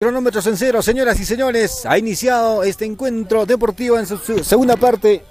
Cronómetros en cero, señoras y señores. Ha iniciado este encuentro deportivo en su, segunda parte.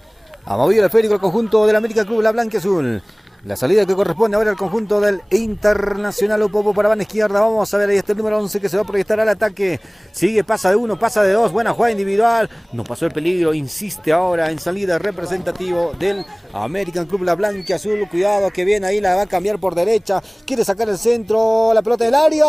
Ha movido el férico el conjunto del América Club La Blanca Azul. La salida que corresponde ahora al conjunto del Internacional Upopo para van izquierda. Vamos a ver, ahí está el número 11 que se va a proyectar al ataque. Sigue, pasa de uno, pasa de dos. Buena jugada individual. No pasó el peligro. Insiste ahora en salida representativo del American Club La Blanca Azul. Cuidado que viene ahí, la va a cambiar por derecha. Quiere sacar el centro, la pelota del área.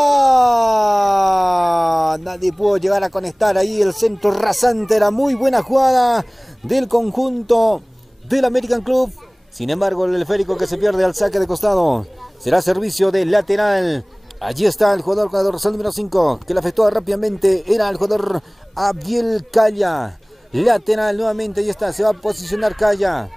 Nadie pudo llegar a conectar ahí el centro rasante. Era muy buena jugada del conjunto del American Club sin embargo, el esférico que se pierde al saque de costado será servicio de lateral. Allí está el jugador con el número 5 que le afectó rápidamente. Era el jugador Abiel Calla. Lateral nuevamente. Ahí está. Se va a posicionar Calla.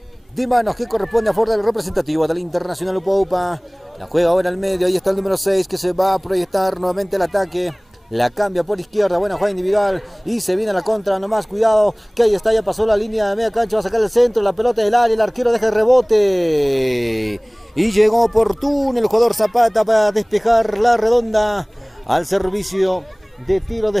De manos que corresponde a favor del representativo del Internacional Upa Upa. La juega ahora al medio. Ahí está el número 6 que se va a proyectar nuevamente el ataque. La cambia por izquierda, buena jugada individual y se viene a la contra, nomás cuidado, que ahí está, ya pasó la línea de media cancha, va a sacar el centro, la pelota del área, el arquero deja el rebote. Y llegó oportuno el jugador Zapata para despejar la redonda al servicio de tiro de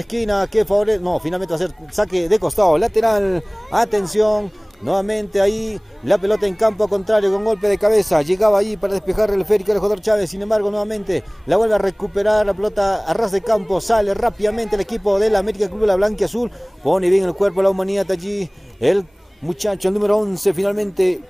esquina que favorece, no, finalmente va a ser saque de costado, lateral, atención, Nuevamente ahí la pelota en campo contrario con golpe de cabeza. Llegaba ahí para despejar el férico del jugador Chávez. Sin embargo, nuevamente la vuelve a recuperar la pelota a ras de campo. Sale rápidamente el equipo de la América Club La Blanca Azul. Pone bien el cuerpo la humanidad allí. El muchacho, el número 11, finalmente.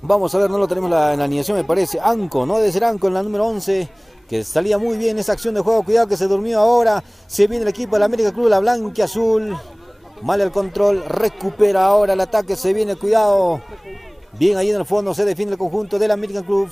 Vamos a ver, no lo tenemos en la alineación, me parece. Anco, no debe ser Anco en la número 11 que salía muy bien esa acción de juego. Cuidado que se durmió ahora. Se viene el equipo de la América Club La Blanca Azul. Mal el control, recupera ahora el ataque, se viene, cuidado. Bien ahí en el fondo se defiende el conjunto del American Club.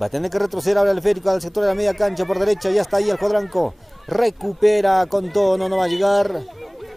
Va a tener que retroceder ahora el férico al sector de la media cancha por derecha. Ya está ahí el cuadranco. Recupera con todo, no, no va a llegar.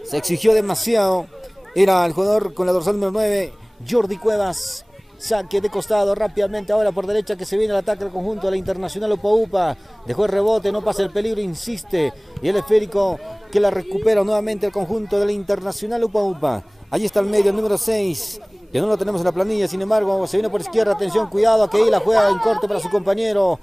Se exigió demasiado. Era el jugador con la dorsal número 9, Jordi Cuevas. Saque de costado rápidamente ahora por derecha que se viene el ataque del conjunto de la Internacional Upa Upa. Dejó el rebote, no pasa el peligro, insiste. Y el esférico que la recupera nuevamente el conjunto de la Internacional Upa Upa. Allí está el medio, el número 6. Que no lo tenemos en la planilla, sin embargo, se viene por izquierda, atención, cuidado, que ahí la juega en corte para su compañero.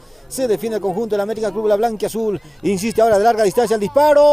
Se defiende el conjunto de la América Club La Blanca Azul. Insiste ahora de larga distancia el disparo.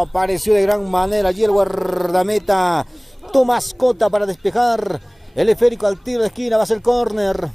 Apareció de gran manera allí el guardameta Tomás Cota para despejar. El esférico al tiro de esquina va a ser córner.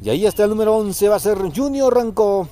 Y ahí está el número 11, va a ser Junior Rancó.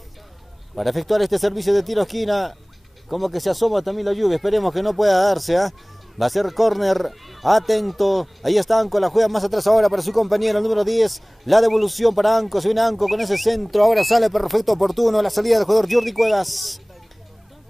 Para efectuar este servicio de tiro esquina. Como que se asoma también la lluvia. Esperemos que no pueda darse. ¿ah? Va a ser córner. Atento. Ahí está Anco. La juega más atrás ahora para su compañero. El número 10. La devolución para Anco. Se viene Anco con ese centro. Ahora sale perfecto oportuno. La salida del jugador Jordi Cuevas.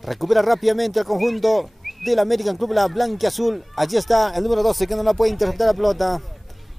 Recupera rápidamente el conjunto del American Club, la blanca azul. Allí está el número 12 que no la puede interceptar la pelota.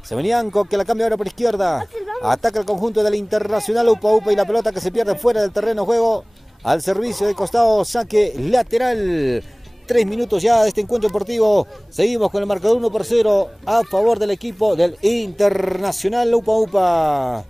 Se venía Anco que la cambia ahora por izquierda. Ataca el conjunto del Internacional Upa Upa y la pelota que se pierde fuera del terreno juego. Al servicio de costado, saque lateral. Tres minutos ya de este encuentro deportivo. Seguimos con el marcador 1 por 0 a favor del equipo del Internacional Upa Upa.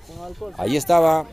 Ahí estaba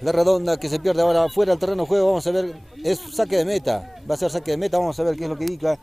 la redonda que se pierde ahora fuera del terreno de juego. Vamos a ver, es saque de meta. Va a ser saque de meta. Vamos a ver qué es lo que indica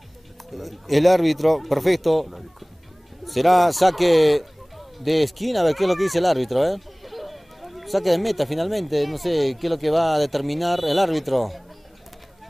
el árbitro. Perfecto. Será saque de esquina. A ver qué es lo que dice el árbitro. ¿eh? Saque de meta finalmente. No sé qué es lo que va a determinar el árbitro.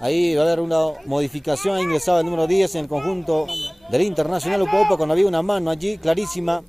Ahí va a haber una modificación. Ha ingresado el número 10 en el conjunto del Internacional Upa cuando había una mano allí clarísima.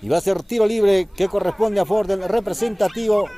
Y va a ser tiro libre que corresponde a favor del representativo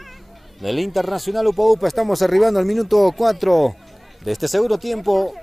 del Internacional Upa Upa. Estamos arribando al minuto 4 de este segundo tiempo.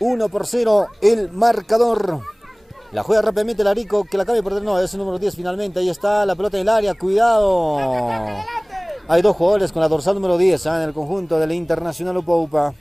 1 por 0 el marcador. La juega rápidamente el Arico que la cambia por no, es el número 10 finalmente. Ahí está la pelota en el área, cuidado. Hay dos jugadores con la dorsal número 10 ¿ah? en el conjunto del Internacional Upa Upa.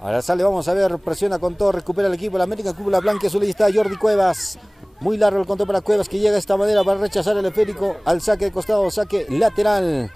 Ahora sale, vamos a ver, presiona con todo, recupera el equipo, la América Cúpula Blanca Azul, ahí está Jordi Cuevas. Muy largo el control para Cuevas que llega de esta manera para rechazar el esférico al saque de costado, saque lateral.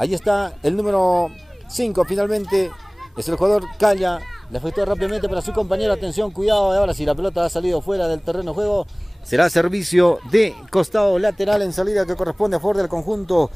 Ahí está el número 5 finalmente. Es el jugador Calla. Le afectó rápidamente para su compañero. Atención, cuidado. Ahora si la pelota ha salido fuera del terreno de juego. Será servicio de costado lateral en salida que corresponde a favor del conjunto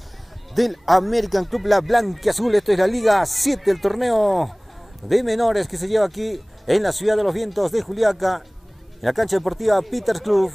del American Club La Blanca Azul. Esto es la Liga 7, el torneo de menores que se lleva aquí en la ciudad de los vientos de Juliaca. En la cancha deportiva Peters Club.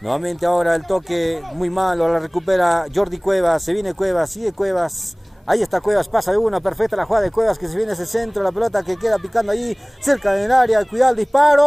Nuevamente ahora el toque muy malo, la recupera Jordi Cuevas, se viene Cuevas, sigue Cuevas. Ahí está Cuevas, pasa de una, perfecta la jugada de Cuevas que se viene ese centro, la pelota que queda picando ahí cerca del área, cuidado el disparo.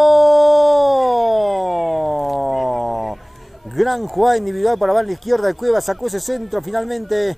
Gran jugada individual para la izquierda de Cuevas, sacó ese centro finalmente.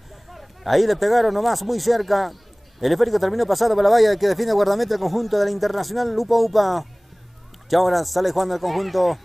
Ahí le pegaron nomás muy cerca. El esférico terminó pasando por la valla que defiende el guardameta el conjunto de la Internacional. Upa Upa. Y ahora sale jugando el conjunto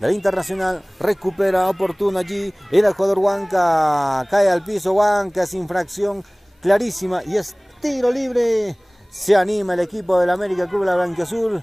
la Internacional. Recupera oportuno allí. Era el jugador Huanca. Cae al piso Huanca. Es infracción clarísima. Y es tiro libre. Se anima el equipo del América Club La Blanquiazul.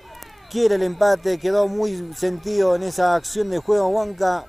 Quiere el empate. Quedó muy sentido en esa acción de juego Huanca.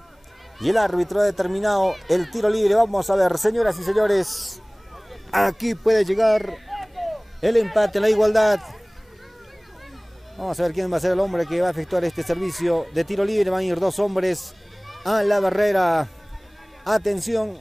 Y el árbitro ha determinado el tiro libre. Vamos a ver, señoras y señores. Aquí puede llegar el empate, la igualdad. Vamos a ver quién va a ser el hombre que va a efectuar este servicio de tiro libre. Van a ir dos hombres a la barrera. Atención.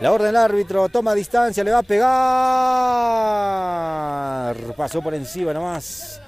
La orden del árbitro, toma distancia, le va a pegar. Pasó por encima nomás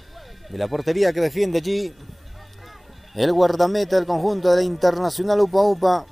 de la portería que defiende allí. El guardameta del conjunto de la Internacional Upa Upa.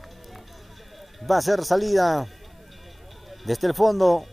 Va a ser salida desde el fondo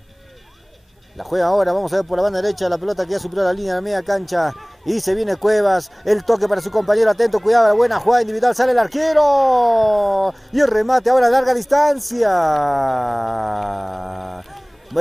la juega ahora, vamos a ver por la banda derecha, la pelota que ya superó la línea de la media cancha. Y se viene Cuevas, el toque para su compañero, atento, cuidado, la buena jugada individual, sale el arquero. Y el remate ahora a larga distancia.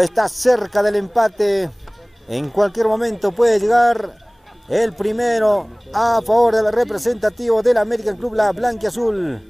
Está cerca del empate. En cualquier momento puede llegar el primero a favor del representativo del American Club, la Azul.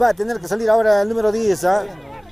Va a tener que salir ahora el número 10.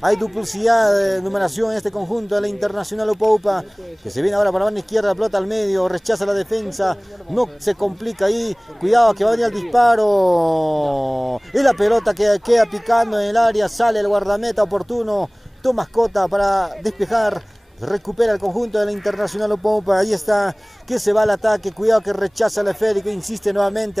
Hay duplicidad de numeración en este conjunto de la Internacional Upa que se viene ahora para la banda izquierda, pelota al medio, rechaza la defensa, no se complica ahí, cuidado que va a venir el disparo. Y la pelota que queda picando en el área, sale el guardameta oportuno, toma Cota para despejar recupera el conjunto de la Internacional Upa ahí está, que se va al ataque, cuidado que rechaza el esférico, insiste nuevamente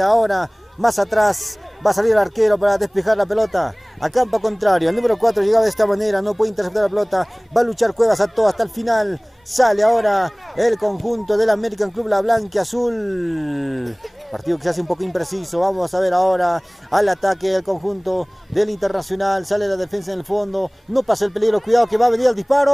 ahora, más atrás, va a salir el arquero para despejar la pelota, a campo contrario. El número 4 llegaba de esta manera, no puede interceptar la pelota. Va a luchar Cuevas a todo hasta el final. Sale ahora el conjunto del American Club La Blanca Azul. Partido que se hace un poco impreciso. Vamos a ver ahora al ataque del conjunto del Internacional. Sale la defensa en el fondo. No pasa el peligro. Cuidado que va a venir el disparo.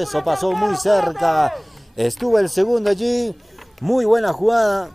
Eso pasó muy cerca. Estuvo el segundo allí. Muy buena jugada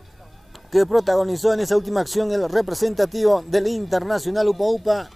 que protagonizó en esa última acción el representativo del Internacional Upa Upa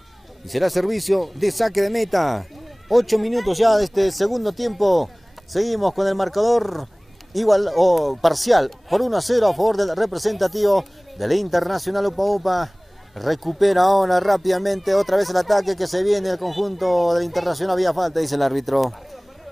y será servicio de saque de meta. Ocho minutos ya de este segundo tiempo. Seguimos con el marcador igual o parcial por 1 a 0 a favor del representativo del Internacional Upa Upa. Recupera ahora rápidamente otra vez el ataque que se viene el conjunto del Internacional. Había falta, dice el árbitro.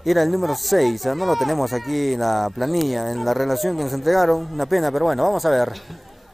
Era el número 6, no lo tenemos aquí en la planilla, en la relación que nos entregaron. Una pena, pero bueno, vamos a ver.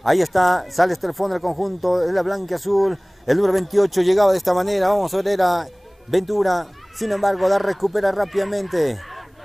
Ahí está, sale este el fondo del conjunto, es la blanca azul. El número 28 llegaba de esta manera, vamos a ver, era Ventura. Sin embargo, la recupera rápidamente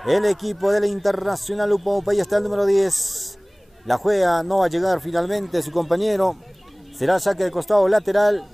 el equipo de la Internacional Upa Ahí está el número 10. La juega, no va a llegar finalmente su compañero. Será saque de costado lateral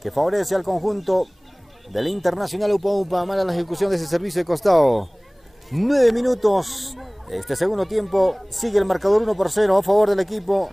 que favorece al conjunto del Internacional Upa Upa. Mala la ejecución de ese servicio de costado. Nueve minutos. Este segundo tiempo sigue el marcador 1 por 0 a favor del equipo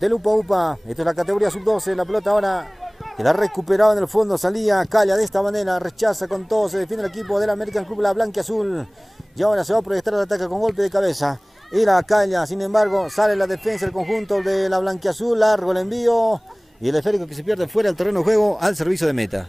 del Upa Upa. Esta es la categoría sub-12. La pelota ahora queda recuperada en el fondo. Salía Calla de esta manera. Rechaza con todo. Se defiende el equipo del American Club La Blanca Azul. Y ahora se va a proyectar el ataque con golpe de cabeza. Era Calla. Sin embargo, sale la defensa del conjunto de la Blanca Azul. Largo el envío. Y el esférico que se pierde fuera del terreno de juego al servicio de meta.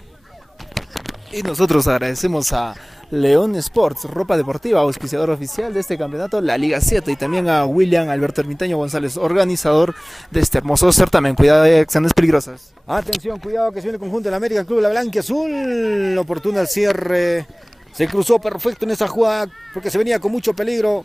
Y nosotros agradecemos a León Sports, ropa deportiva, auspiciador oficial de este campeonato, la Liga 7, y también a William Alberto Ermitaño González, organizador de este hermoso certamen. Cuidado de acciones peligrosas. Atención, cuidado que se viene el conjunto de la América Club La Blanca Azul. Oportuna el cierre. Se cruzó perfecto en esa jugada porque se venía con mucho peligro.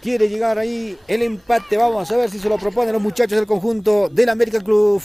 Quiere llegar ahí el empate. Vamos a ver si se lo proponen los muchachos del conjunto del América Club.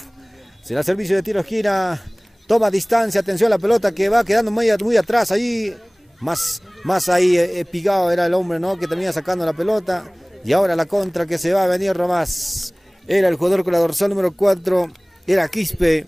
Será servicio de tiro esquina. Toma distancia, atención a la pelota que va quedando muy, atrás ahí. Más, más ahí eh, eh, picado era el hombre ¿no? que termina sacando la pelota. Y ahora la contra que se va a venir nomás. Era el jugador con la dorsal número 4. Era Quispe.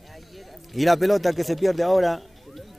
Y la pelota que se pierde ahora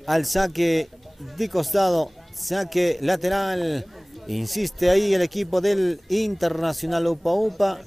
al saque de costado. Saque lateral. Insiste ahí el equipo del Internacional Upa Upa.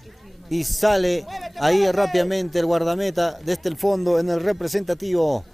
Y sale ahí rápidamente el guardameta desde el fondo en el representativo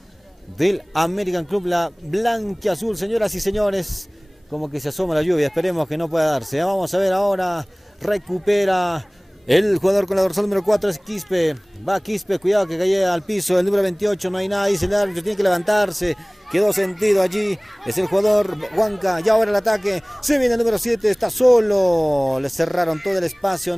del American Club, la blanca azul, señoras y señores. Como que se asoma la lluvia, esperemos que no pueda darse. Vamos a ver ahora, recupera el jugador con la dorsal número 4 es Quispe. Va Quispe, cuidado que cae al piso. El número 28 no hay nada, dice el árbitro, tiene que levantarse. Quedó sentido allí. Es el jugador Huanca. Y ahora el ataque. Se viene el número 7, está solo. Le cerraron todo el espacio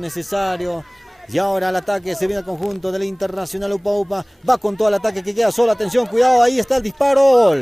necesario. Y ahora el ataque se viene el conjunto del Internacional Upa Upa. Va con todo el ataque que queda solo. Atención, cuidado, ahí está el disparo.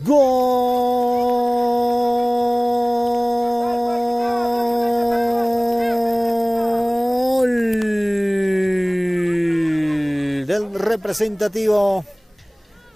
Gol del representativo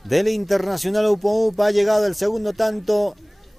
del Internacional Upa Upa. Ha llegado el segundo tanto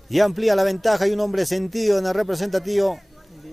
y amplía la ventaja. Hay un hombre sentido en el representativo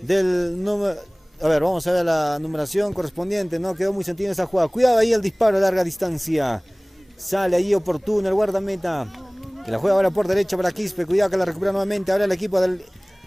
del número a ver, vamos a ver la numeración correspondiente, ¿no? Quedó muy sentido esa jugada. Cuidado ahí el disparo a larga distancia. Sale ahí oportuno el guardameta. Que la juega ahora por derecha para Quispe. Cuidado que la recupera nuevamente. Ahora el equipo del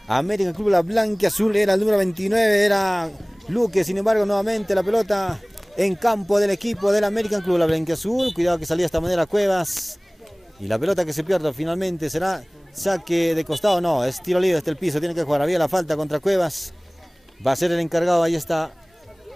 América Club La Blanca Azul era el número 29. Era Luque. Sin embargo, nuevamente la pelota en campo del equipo del American Club La Blanca Azul. Cuidado que salía de esta manera Cuevas. Y la pelota que se pierde finalmente será saque de costado. No, es tiro libre desde el piso. Tiene que jugar. Había la falta contra Cuevas. Va a ser el encargado, ahí está.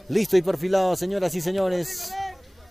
Listo y perfilado, señoras y señores.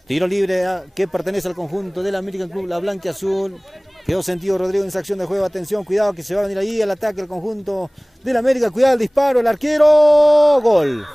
Tiro libre que pertenece al conjunto del American Club, la blanca azul. Quedó sentido Rodrigo en esa acción de juego. Atención, cuidado que se va a venir ahí el ataque al conjunto del América. Cuidado el disparo, el arquero. Gol.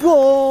Gol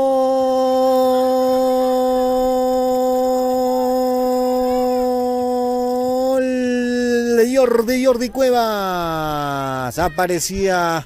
Jordi, Jordi Cuevas. Aparecía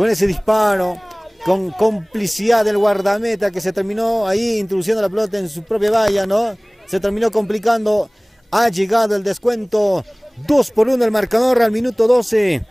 con ese disparo, con complicidad del guardameta que se terminó ahí introduciendo la pelota en su propia valla, ¿no? Se terminó complicando. Ha llegado el descuento 2 por 1 el marcador al minuto 12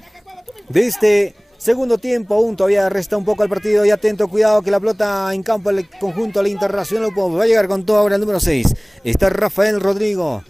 de este segundo tiempo. Aún todavía resta un poco al partido y atento, cuidado que la pelota en campo el conjunto al Internacional va a llegar con todo ahora el número 6. Está Rafael Rodrigo.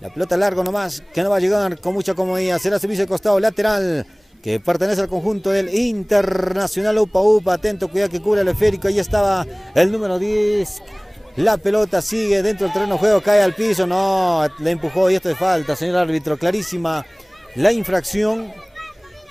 La pelota largo nomás, que no va a llegar con mucha comodidad. Será servicio de costado lateral que pertenece al conjunto del Internacional Upa Upa. Atento, cuidado que cubre el esférico. Ahí estaba el número 10. La pelota sigue dentro del terreno de juego, cae al piso. No, le empujó y esto es falta, señor árbitro. Clarísima la infracción.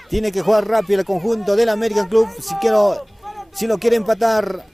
Tiene que jugar rápido el conjunto del American Club. Si, quiero, si lo quiere empatar,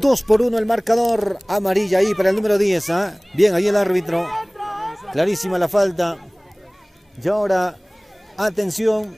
2 por 1 el marcador. Amarilla ahí para el número 10. ¿ah? Bien, ahí el árbitro. Clarísima la falta. Y ahora, atención,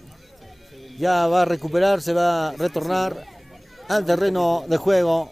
ya va a recuperar, se va a retornar al terreno de juego.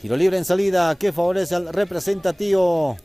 Tiro libre en salida que favorece al representativo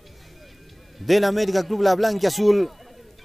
del América Club La Blanca Azul.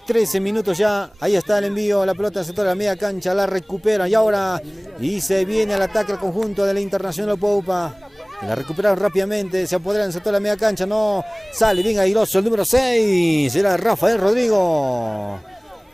13 minutos ya, ahí está el envío, la pelota en sector de la media cancha, la recupera y ahora y se viene al ataque al conjunto de la Internacional Poupa. La recuperaron rápidamente, se apodera en el sector de la media cancha, no sale bien airoso el número 6, era Rafael Rodrigo.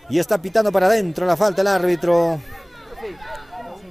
Y está pitando para adentro la falta el árbitro.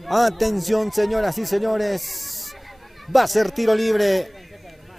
Atención, señoras y señores. Va a ser tiro libre.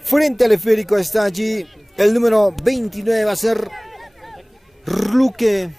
Frente al esférico está allí. El número 29 va a ser Luque.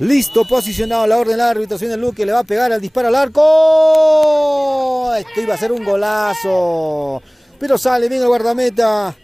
Listo, posicionado la orden del árbitro. el Luque le va a pegar al disparo al arco. Esto iba a ser un golazo. Pero sale bien el guardameta.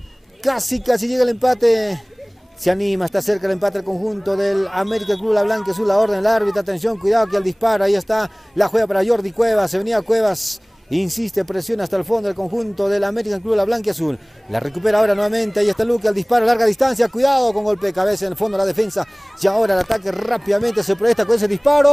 Casi, casi llega el empate. Se anima, está cerca el empate al conjunto del América Club La Blanca Azul. La orden del árbitro. Atención, cuidado que al disparo. Ahí está la juega para Jordi Cuevas. Se venía Cuevas. Insiste, presiona hasta el fondo el conjunto del American Club La Blanca Azul. La recupera ahora nuevamente. Ahí está Luque al disparo a larga distancia. Cuidado con golpe de cabeza en el fondo de la defensa. Y ahora el ataque rápidamente se proyecta con ese disparo.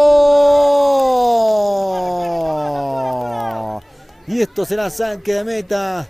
Y esto será saque de meta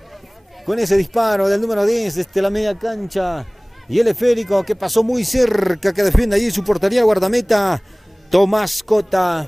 con ese disparo del número 10 desde la media cancha. Y el esférico que pasó muy cerca, que defiende allí su portería guardameta, Tomás Cota.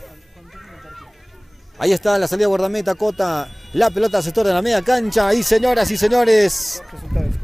Ahí está la salida guardameta Cota. La pelota al sector de la media cancha. Y señoras y señores,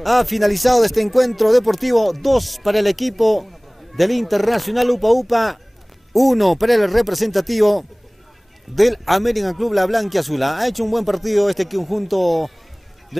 ha finalizado este encuentro deportivo. Dos para el equipo del Internacional Upa Upa. Uno para el representativo del American Club La Blanca Azul. Ha hecho un buen partido este conjunto